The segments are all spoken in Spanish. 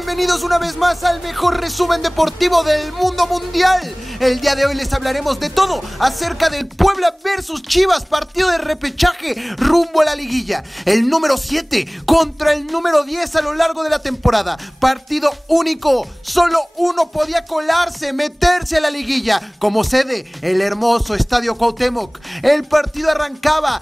Bienvenidos una vez más al mejor resumen deportivo del mundo mundial. El día de hoy les hablaremos de todo acerca del Puebla versus Chivas, partido de repechaje rumbo a la liguilla. El número 7 contra el número 10 a lo largo de la temporada. Partido único, solo uno podía colarse, meterse a la liguilla. Como sede, el hermoso Estadio Cuauhtémoc. El partido arrancaba,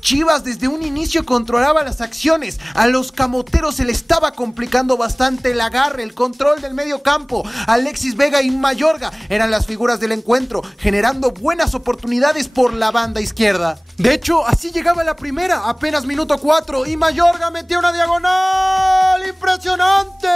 Chivas desde un inicio controlaba las acciones. A los camoteros se le estaba complicando bastante el agarre, el control del medio campo. Alexis Vega y Mayorga eran las figuras del encuentro, generando buenas oportunidades por la banda izquierda. De hecho, así llegaba la primera, apenas minuto 4, y Mayorga metió una diagonal impresionante.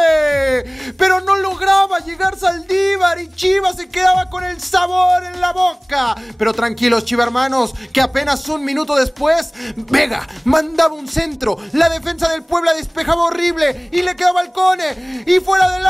Pero no lograba llegar Saldívar y Chivas se quedaba con el sabor en la boca. Pero tranquilos, chivermanos, que apenas un minuto después, Vega mandaba un centro. La defensa del Puebla despejaba horrible y le quedaba al Cone. Y fuera del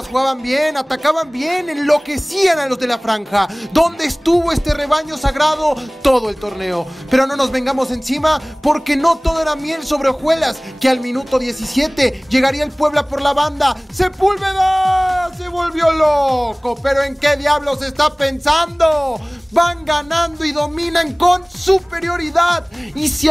jugaban bien, atacaban bien, enloquecían a los de la franja. ¿Dónde estuvo este rebaño sagrado todo el torneo? Pero no nos vengamos encima porque no todo era miel sobre hojuelas. Que al minuto 17 llegaría el Puebla por la banda. ¡Sepúlveda! Se volvió loco. ¿Pero en qué diablos está pensando? Van ganando y dominan con superioridad. Y se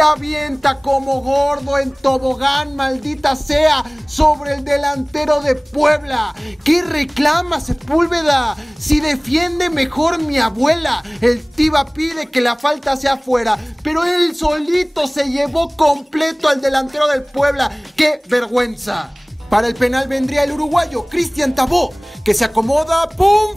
avienta como gordo en tobogán, maldita sea, sobre el delantero de Puebla. ¿Qué reclama Sepúlveda? Si defiende mejor mi abuela. El Tiba pide que la falta sea fuera. Pero él solito se llevó completo al delantero del Puebla. ¡Qué vergüenza! Para el penal vendría el uruguayo Cristian Tabó, que se acomoda, ¡pum!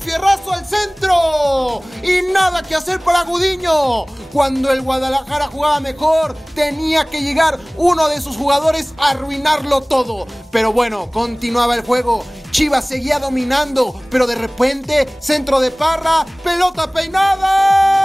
Fierrazo al centro. Y nada que hacer para Gudiño. Cuando el Guadalajara jugaba mejor, tenía que llegar uno de sus jugadores a arruinarlo todo. Pero bueno, continuaba el juego. Chivas seguía dominando, pero de repente, centro de parra, pelota peinada.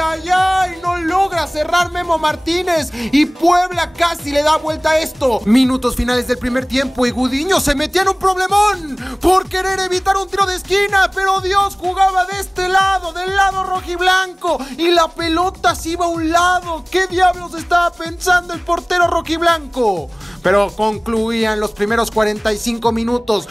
¡Ay, ay! No logra cerrar Memo Martínez. Y Puebla casi le da vuelta a esto. Minutos finales del primer tiempo y Gudiño se metía en un problemón por querer evitar un tiro de esquina. Pero Dios jugaba de este lado, del lado rojiblanco. Y la pelota se iba a un lado. ¿Qué diablos estaba pensando el portero rojiblanco? Pero concluían los primeros 45 minutos.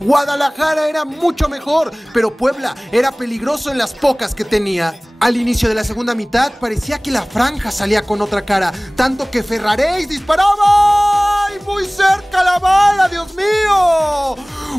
Guadalajara era mucho mejor, pero Puebla era peligroso en las pocas que tenía. Al inicio de la segunda mitad parecía que la franja salía con otra cara, tanto que Ferraréis disparaba y muy cerca la bala, Dios mío.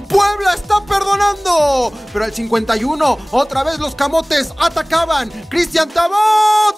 Puebla está perdonando, pero al 51 otra vez los camotes atacaban. Cristian Tabó,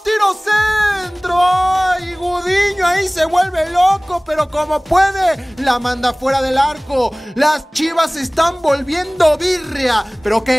tiro centro. Ay, Gudiño se vuelve loco, pero como puede, la manda fuera del arco. Las chivas se están volviendo birria. Pero ok,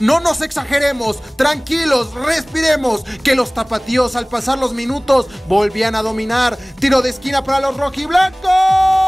no nos exageremos, tranquilos, respiremos. Que los tapatíos al pasar los minutos volvían a dominar. Tiro de esquina para los rojiblancos.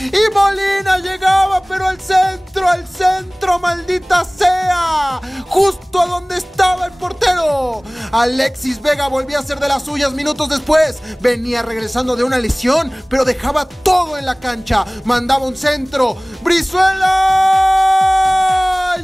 Y Molina llegaba, pero al centro, al centro, maldita sea. Justo a donde estaba el portero. Alexis Vega volvía a ser de las suyas minutos después. Venía regresando de una lesión, pero dejaba todo en la cancha. Mandaba un centro. Brizuela.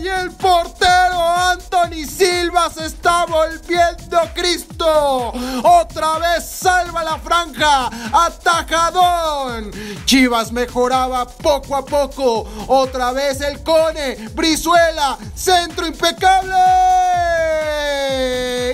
Y el portero Anthony Silva se está volviendo Cristo. Otra vez salva la franja. Atajadón. Chivas mejoraba poco a poco. Otra vez el Cone. Brizuela. Centro impecable.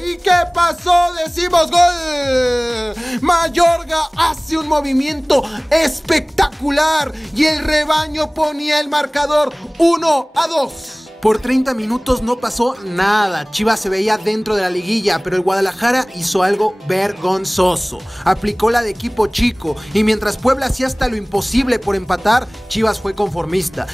¿Y qué pasó? Decimos gol. Mayorga hace un movimiento espectacular. Y el rebaño ponía el marcador 1 a 2. Por 30 minutos no pasó nada. Chivas se veía dentro de la liguilla, pero el Guadalajara hizo algo vergonzoso. Aplicó la de equipo chico y mientras Puebla hacía hasta lo imposible por empatar, Chivas fue conformista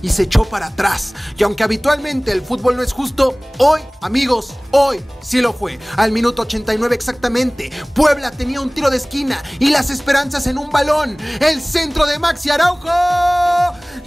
y se echó para atrás. Y aunque habitualmente el fútbol no es justo, hoy, amigos, hoy sí lo fue. Al minuto 89 exactamente, Puebla tenía un tiro de esquina y las esperanzas en un balón. El centro de Maxi Araujo.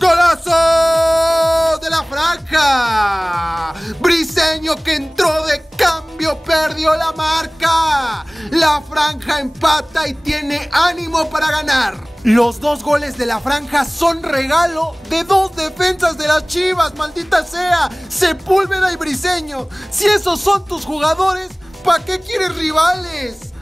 ¡Golazo de la franja! Briseño que entró de cambio perdió la marca. La franja empata y tiene ánimo para ganar. Los dos goles de la franja son regalo de dos defensas de las Chivas, maldita sea, Sepúlveda y Briseño. Si esos son tus jugadores, ¿para qué quieres rivales?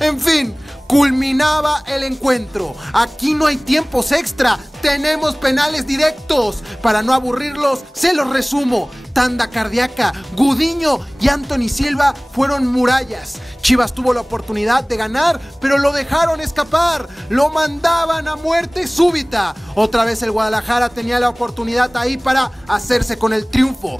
En fin, culminaba el encuentro. Aquí no hay tiempos extra, tenemos penales directos. Para no aburrirlos, se los resumo. Tanda cardíaca, Gudiño y Anthony Silva fueron murallas. Chivas tuvo la oportunidad de ganar, pero lo dejaron escapar. Lo mandaban a muerte súbita. Otra vez el Guadalajara tenía la oportunidad ahí para hacerse con el triunfo.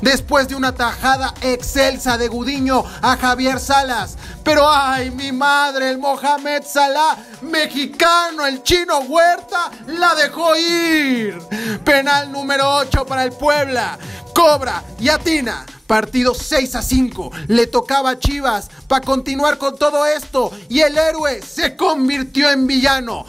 Después de una tajada excelsa de Gudiño a Javier Salas. Pero ay, mi madre, el Mohamed Salah, mexicano, el chino Huerta, la dejó ir. Penal número 8 para el Puebla. Cobra y atina. Partido 6 a 5. Le tocaba a Chivas para continuar con todo esto. Y el héroe se convirtió en villano.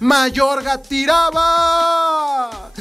Mayorga tiraba.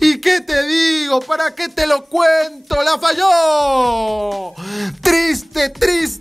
¿Y qué te digo? ¿Para qué te lo cuento? ¡La falló! Triste, triste,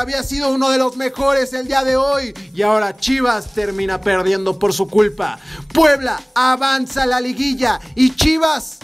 había sido uno de los mejores el día de hoy. Y ahora Chivas termina perdiendo por su culpa. Puebla avanza la liguilla. Y Chivas,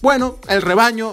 bueno, el rebaño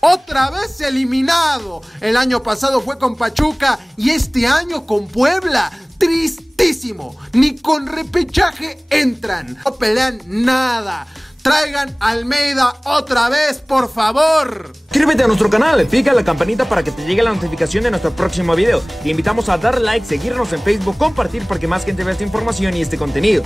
otra vez eliminado. El año pasado fue con Pachuca y este año con Puebla. Tristísimo. Ni con repechaje entran. No pelean nada. Traigan Almeida otra vez, por favor. Suscríbete a nuestro canal, pica la campanita para que te llegue la notificación de nuestro próximo video. Te invitamos a dar like, seguirnos en Facebook, compartir para que más gente vea esta información y este contenido.